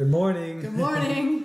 Good morning. Good morning.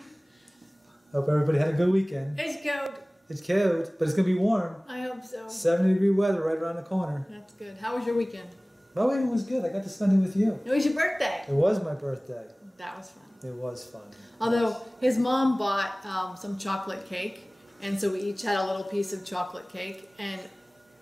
Hope everybody had a good weekend. it's cold. It's cold, but it's gonna be warm. I hope so. 70 degree weather right around the corner. That's good. How was your weekend? My weekend was good. I got to spend it with you. It was your birthday. It was my birthday. That was fun. It was fun. Although his mom bought um, some chocolate cake, and so we each had a little piece of chocolate cake, and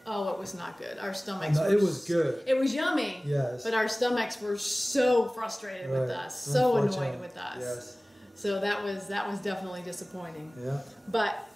oh, it was not good. Our stomachs. No, were it was good. It was yummy. Yes. But our stomachs were so frustrated with us, so annoyed with us. Yes. So that was that was definitely disappointing. Yeah. But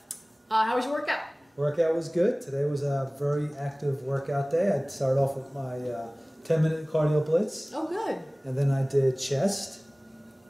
uh, how was your workout? Workout was good. Today was a very active workout day. I started off with my uh, 10 minute cardio blitz, Oh, good. and then I did chest,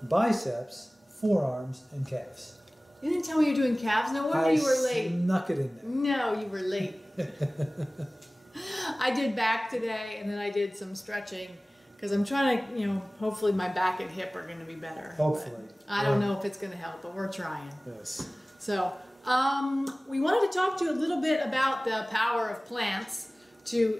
biceps, forearms, and calves. You didn't tell me you were doing calves. No wonder I you were late. snuck it in there. No, you were late. I did back today, and then I did some stretching because I'm trying to, you know, hopefully my back and hip are going to be better. Hopefully. I don't Yeah. know if it's going to help, but we're trying. Yes. So, um, we wanted to talk to you a little bit about the power of plants to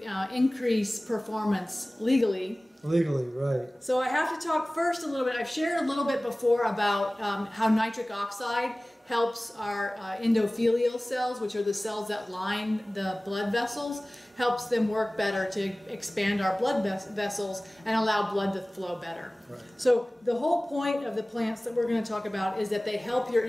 uh, increase performance legally. Legally, right. So I have to talk first a little bit. I've shared a little bit before about um, how nitric oxide helps our uh, endothelial cells, which are the cells that line the blood vessels, helps them work better to expand our blood ves- vessels and allow blood to flow better. Right. So the whole point of the plants that we're going to talk about is that they help your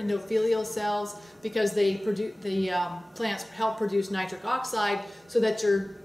endothelial cells because they produce the um, plants help produce nitric oxide so that your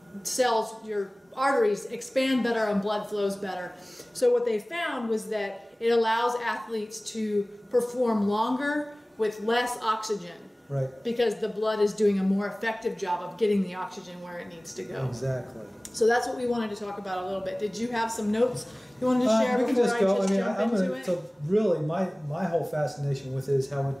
cells, your arteries expand better and blood flows better. So what they found was that it allows athletes to perform longer with less oxygen Right. because the blood is doing a more effective job of getting the oxygen where it needs to go. Exactly. So that's what we wanted to talk about a little bit. Did you have some notes you wanted to Uh, share we can just I go. just I mean, jump I, am into gonna. it? So really, my my whole fascination with it is how it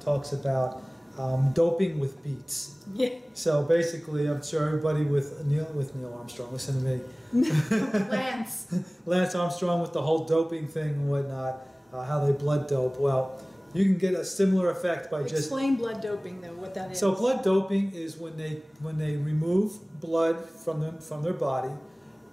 talks about um, doping with beets. yeah. So basically, I'm sure everybody with Neil with Neil Armstrong, listen to me, Lance. Lance Armstrong with the whole doping thing and whatnot, uh, how they blood dope. Well, you can get a similar effect by just Explain blood doping though, what that is. So blood doping is when they when they remove blood from them from their body,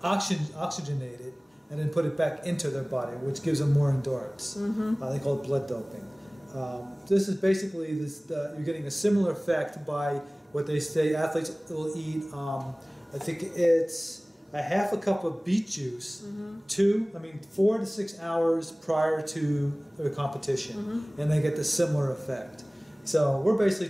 oxygen oxygenate it, and then put it back into their body, which gives them more endurance. Mm-hmm. Uh, they call it blood doping. Um, this is basically this. Uh, you're getting a similar effect by what they say athletes will eat. Um, I think it's a half a cup of beet juice, Mm-hmm. two, I mean, four to six hours prior to the competition, Mm-hmm. and they get the similar effect. So we're basically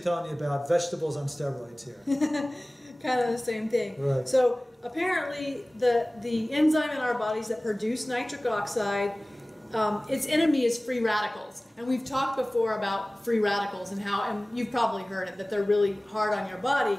talking about vegetables on steroids here. kind of the same thing. Right. So apparently, the the enzyme in our bodies that produce nitric oxide, um, its enemy is free radicals, and we've talked before about free radicals and how, and you've probably heard it that they're really hard on your body.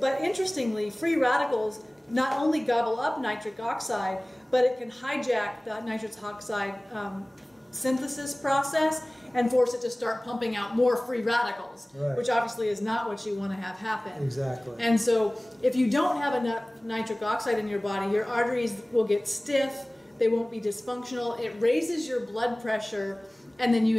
But interestingly, free radicals not only gobble up nitric oxide, but it can hijack the nitric oxide um, synthesis process and force it to start pumping out more free radicals, Right. which obviously is not what you want to have happen. Exactly. And so, if you don't have enough nitric oxide in your body, your arteries will get stiff, they won't be dysfunctional, it raises your blood pressure, and then you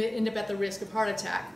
end up at the risk of heart attack.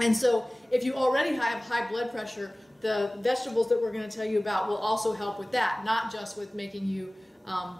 And so, if you already have high blood pressure, the vegetables that we're going to tell you about will also help with that, not just with making you um,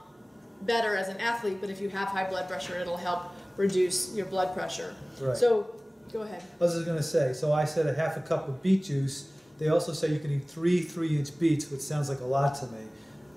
better as an athlete, but if you have high blood pressure, it'll help reduce your blood pressure. Right. So, go ahead. I was just going to say, so I said a half a cup of beet juice. They also say you can eat three three inch beets, which sounds like a lot to me,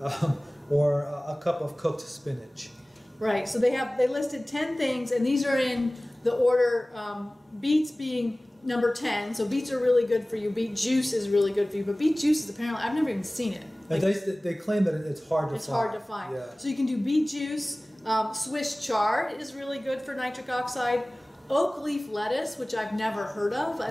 um, or a, a cup of cooked spinach. Right. So they have they listed ten things, and these are in the order um, beets being number ten. So beets are really good for you. Beet juice is really good for you, but beet juice is apparently I've never even seen it. Like, they, they claim that it's hard to it's find. hard to find. Yeah. So you can do beet juice. Um, Swiss chard is really good for nitric oxide. Oak leaf lettuce, which I've never heard of. I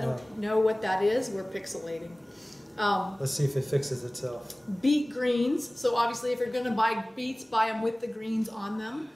don't know what that is. We're pixelating. Um, Let's see if it fixes itself. beet greens. So obviously, if you're going to buy beets, buy them with the greens on them,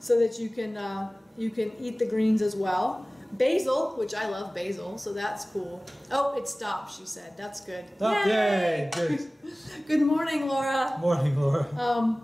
so that you can uh, you can eat the greens as well. Basil, which I love basil, so that's cool. Oh, it stopped. She said that's good. Oh, yay! Good Good morning, Laura. morning, Laura. Um,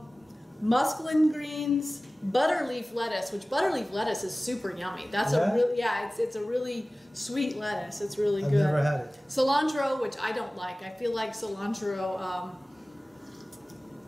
mesclun greens, butterleaf lettuce, which butterleaf lettuce is super yummy. That's Yeah? a really yeah, it's it's a really sweet lettuce. It's really I've good. never had it. Cilantro, which I don't like. I feel like cilantro um,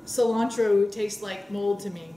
cilantro tastes like mold to me.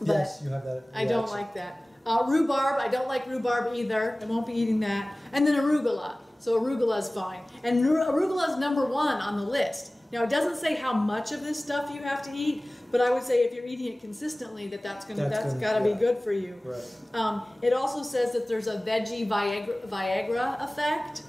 But yes, you have that. I don't like that. Uh, rhubarb, I don't like rhubarb either. I won't be eating that. And then arugula. So arugula is fine. And arugula is number one on the list. Now it doesn't say how much of this stuff you have to eat, but I would say if you're eating it consistently, that that's gonna That's that's gonna- got to be good for you. Right. Um, it also says that there's a veggie Viagra, Viagra effect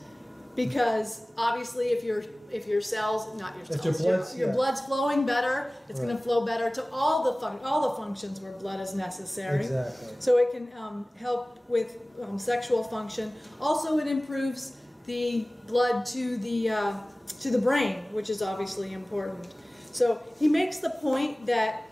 because obviously if your if your cells not your cells your your, blood's- your yeah. blood's flowing better, it's going to flow better to all the fun, all the functions where blood is necessary. Exactly. So it can um, help with um, sexual function. Also, it improves the blood to the uh, to the brain, which is obviously important. So he makes the point that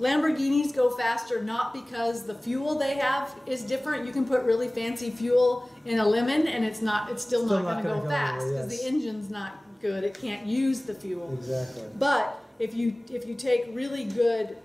Lamborghinis go faster not because the fuel they have is different. You can put really fancy fuel in a lemon, and it's not. It's still, Still not, not going to go go fast because yes. the engine's not good. It can't use the fuel. Exactly. But if you if you take really good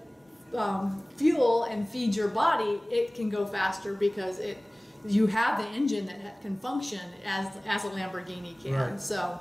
um, fuel and feed your body, it can go faster because it you have the engine that can function as as a Lamborghini can. Right. So,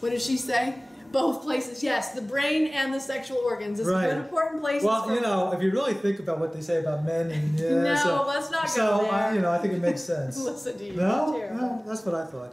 what did she say? Both places, yes, the brain and the sexual organs is Right. good important places. Well, you know, if you really think about what they say about men and yeah, no, so, let's not go so there. I, you know, I think it makes sense. Listen to you. no, no, that's what I thought.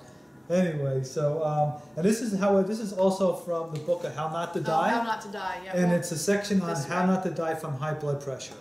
Anyway, so um, and this is how this is also from the book of How Not to Oh, Die, how not to die. Yeah. and well, it's a section on how not to die from high blood pressure.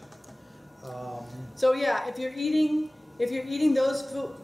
Um, So yeah, if you're eating if you're eating those fo-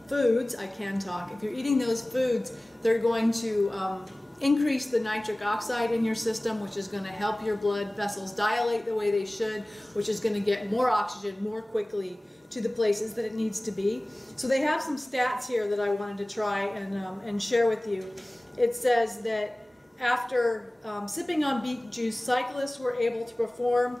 foods, I can talk. If you're eating those foods, they're going to um, increase the nitric oxide in your system, which is going to help your blood vessels dilate the way they should, which is going to get more oxygen more quickly to the places that it needs to be. So they have some stats here that I wanted to try and um, and share with you. It says that after um, sipping on beet juice, cyclists were able to perform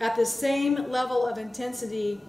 at the same level of intensity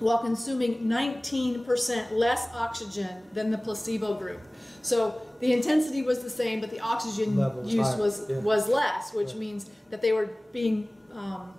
while consuming 19% less oxygen than the placebo group. So the intensity was the same, but the oxygen Level was use higher, was yeah. was less, which Right. means that they were being um,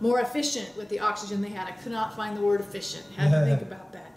more efficient with the oxygen they had. I could not find the word efficient. Had to think about that.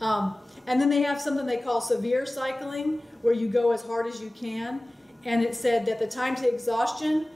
Um, and then they have something they call severe cycling, where you go as hard as you can. And it said that the time to exhaustion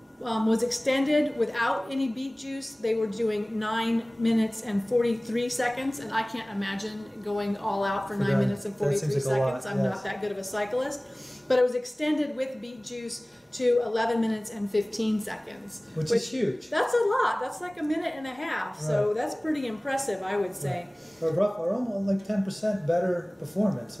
um, was extended without any beet juice. They were doing nine minutes and 43 seconds, and I can't imagine going all out for For nine that- minutes and 43 seems like a lot, seconds. I'm yes. not that good of a cyclist. But it was extended with beet juice to 11 minutes and 15 seconds. which, is huge. That's a lot. That's like a minute and a half. So that's pretty impressive, I would say. Or, rough, or almost like ten percent better performance,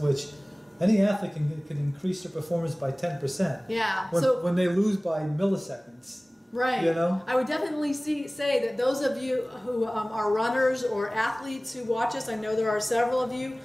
which any athlete can can increase their performance by ten percent. Yeah. When, so when they lose by milliseconds, right. you know. I would definitely see, say that those of you who um, are runners or athletes who watch us, I know there are several of you.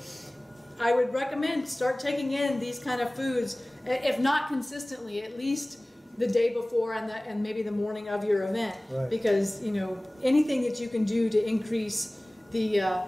I would recommend start taking in these kind of foods, if not consistently, at least the day before and the, and maybe the morning of your event, Right. because you know anything that you can do to increase the uh,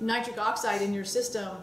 nitric oxide in your system.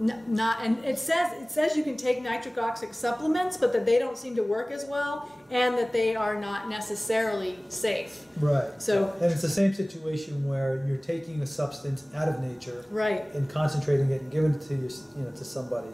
Not and it says it says you can take nitric oxide supplements, but that they don't seem to work as well, and that they are not necessarily safe. Right. So And it's the same situation where you're taking a substance out of nature right, and concentrating it and giving it to your, you know, to somebody.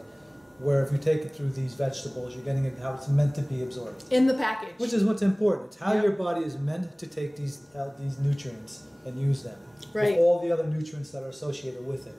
Where if you take it through these vegetables, you're getting it how it's meant to be absorbed, in the package. which is what's important. It's how Yeah. your body is meant to take these uh, these nutrients and use them Right. with all the other nutrients that are associated with it.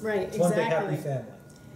Right, It's one big exactly. happy family.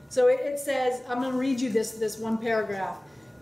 So it, it says, I'm going to read you this, this one paragraph.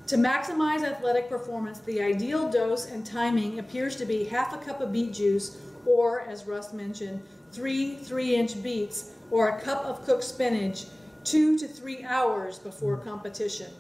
To maximize athletic performance, the ideal dose and timing appears to be half a cup of beet juice, or, as Russ mentioned, three three inch beets, or a cup of cooked spinach, two to three hours before competition.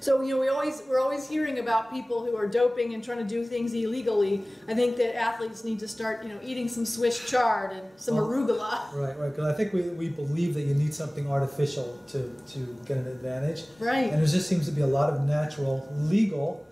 So you know we always we're always hearing about people who are doping and trying to do things illegally. I think that athletes need to start you know eating some Swiss chard and some Well, arugula. Right, right. Because I think we, we believe that you need something artificial to, to get an advantage. Right. And there just seems to be a lot of natural, legal,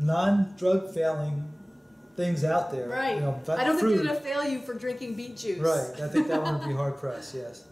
non drug failing things out there. Right. You know, I don't fruit. think they're gonna fail you for drinking beet juice. Right. I think that one would be hard pressed. Yes.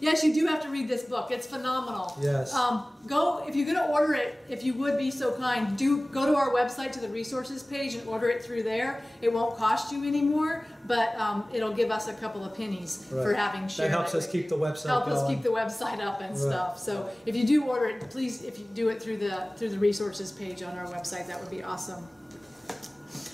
Yes, you do have to read this book. It's phenomenal. Yes. Um, go if you're gonna order it. If you would be so kind, do go to our website to the resources page and order it through there. It won't cost you anymore, but um, it'll give us a couple of pennies for having shared That helps it. us keep the website help going. us keep the website up and Right. stuff. So if you do order it, please if you do it through the through the resources page on our website, that would be awesome.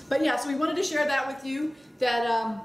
but yeah, so we wanted to share that with you. That um,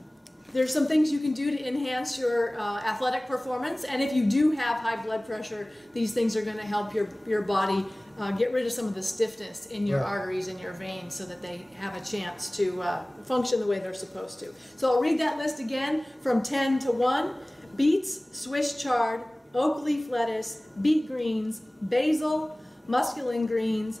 there's some things you can do to enhance your uh, athletic performance, and if you do have high blood pressure, these things are going to help your your body uh, get rid of some of the stiffness in your Right. arteries and your veins, so that they have a chance to uh, function the way they're supposed to. So I'll read that list again from 10 to 1: beets, Swiss chard, oak leaf lettuce, beet greens, basil, muscadine greens,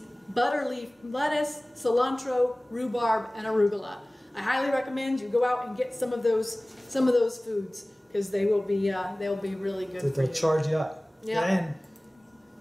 butter leaf lettuce, cilantro, rhubarb, and arugula. I highly recommend you go out and get some of those some of those foods because they will be uh, they'll be really good they'll you. charge you up. Yeah. And,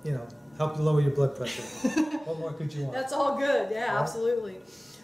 you know, help you lower your blood pressure. what more could you want? That's all good. Yeah, Yeah. absolutely.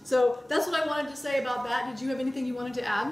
So that's what I wanted to say about that. Did you have anything you wanted to add?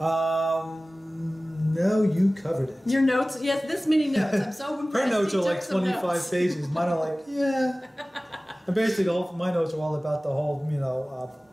Um, no, you covered it. Your notes? Yes, this many notes. I'm so Her impressed. notes are like 25 notes. pages. Mine are like, yeah. And basically, the whole, my notes are all about the whole, you know, uh,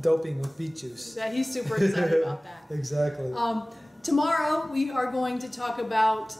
doping with beet juice. Yeah, he's super excited about that. Exactly. Um, tomorrow we are going to talk about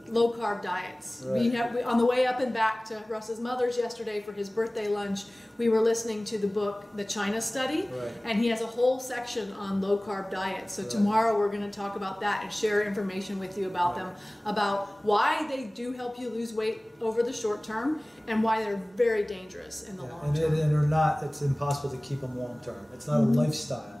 low carb diets. We Right. have we, on the way up and back to Russ's mother's yesterday for his birthday lunch. We were listening to the book The China Study, Right. and he has a whole section on low carb diets. So Right. tomorrow we're going to talk about that and share information with you about them, about why they do help you lose weight over the short term and why they're very dangerous in the Yeah, long and, term. and, they're not, it's impossible to keep them long term. It's not a mm-hmm. lifestyle.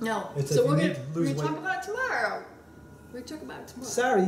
no, It's so we're going to talk about it tomorrow. We're going to talk about it tomorrow. Sorry.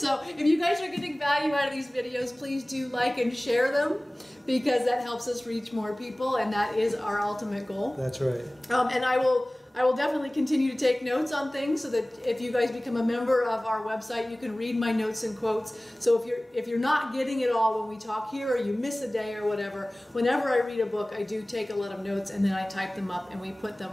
So if you guys are getting value out of these videos, please do like and share them because that helps us reach more people and that is our ultimate goal. That's right. Um, and I will I will definitely continue to take notes on things so that if you guys become a member of our website, you can read my notes and quotes. So if you're if you're not getting it all when we talk here or you miss a day or whatever, whenever I read a book, I do take a lot of notes and then I type them up and we put them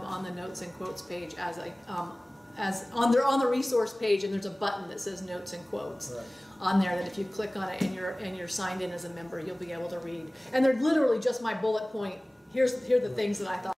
on the notes and quotes page as I um, as on they're on the resource page and there's a button that says notes and quotes Right. on there that if you click on it and you're and you're signed in as a member, you'll be able to read. And they're literally just my bullet point. Here's here are the things that I thought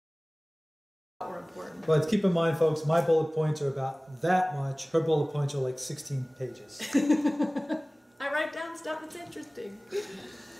were important. But keep in mind, folks, my bullet points are about that much. Her bullet points are like 16 pages. I write down stuff that's interesting.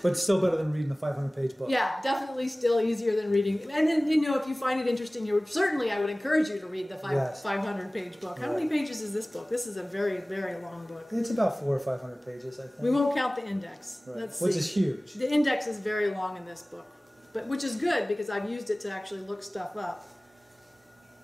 but still better than reading a 500 page book. Yeah, definitely still easier than reading. And then you know, if you find it interesting, you would, certainly I would encourage you to read the five, Yes. 500 page book. How Right. many pages is this book? This is a very very long book. It's about four or 500 pages, I think. We won't count the index. Right. Let's Which see. is huge. The index is very long in this book, but which is good because I've used it to actually look stuff up.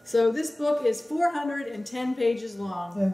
So this book is 410 pages long, Yeah.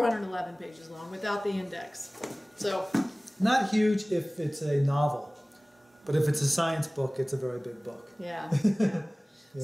411 pages long without the index. So Not huge if it's a novel, but if it's a science book, it's a very big book. yeah. Yeah.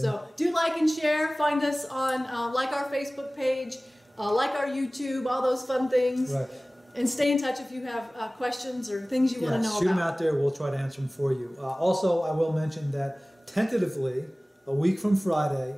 So do like and share. Find us on uh, like our Facebook page, uh, like our YouTube, all those fun things, Right. and stay in touch if you have uh, questions or things you want to know shoot them about. out there. We'll try to answer them for you. Uh, also, I will mention that tentatively, a week from Friday,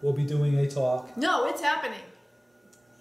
we'll be doing a talk. No, it's happening.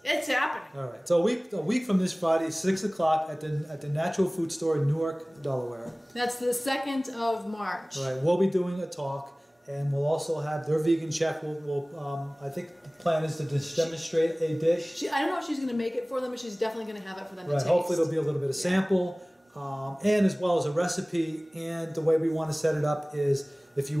It's happening. All right. So a week, a week from this Friday, six o'clock at the at the Natural Food Store in Newark, Delaware. That's the second of March. All right. We'll be doing a talk, and we'll also have their vegan chef. Will will um, I think the plan is to just demonstrate a dish. She, I don't know if she's going to make it for them, but she's definitely going to have it for them to Right. taste. Hopefully, there'll be a little bit of sample, um, and as well as a recipe. And the way we want to set it up is, if you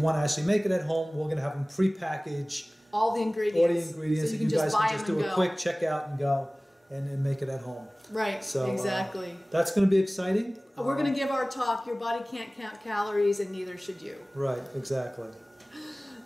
want to actually make it at home, we're going to have them pre-packaged, all the ingredients. all the ingredients, so you you can guys just buy can just do a go. quick checkout and go, and, and make it at home. Right. So uh, exactly. that's going to be exciting. We're going Um, to give our talk. Your body can't count calories, and neither should you. Right. Exactly.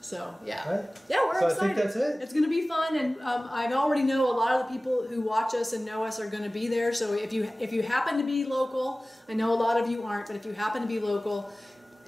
So yeah, Right. yeah, we're So I excited. think that's it. It's going to be fun, and um, I already know a lot of the people who watch us and know us are going to be there. So if you if you happen to be local, I know a lot of you aren't, but if you happen to be local,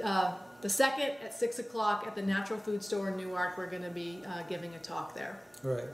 uh, the second at six o'clock at the Natural Food Store in Newark, we're going to be uh, giving a talk there. Right.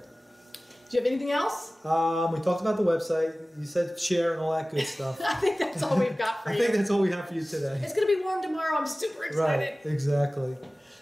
Do you have anything else? Um, we talked about the website. You said share and all that good stuff. I think that's all we've got for I you. I think that's all we have for you today. It's going to be warm tomorrow. I'm super excited. Right, exactly.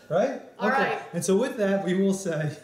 Right? All right. And so with that, we will say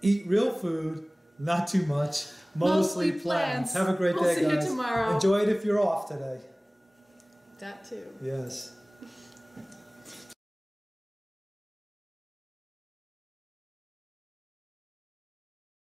eat real food, not too much, mostly, Mostly plants. plants. Have a great We'll day, see you guys. tomorrow. Enjoy it if you're off today. That too. Yes.